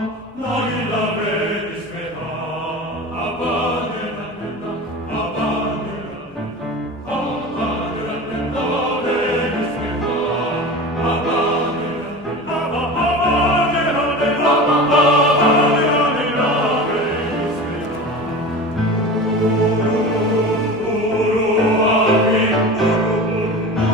Oh,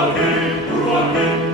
Amen, amen, amen.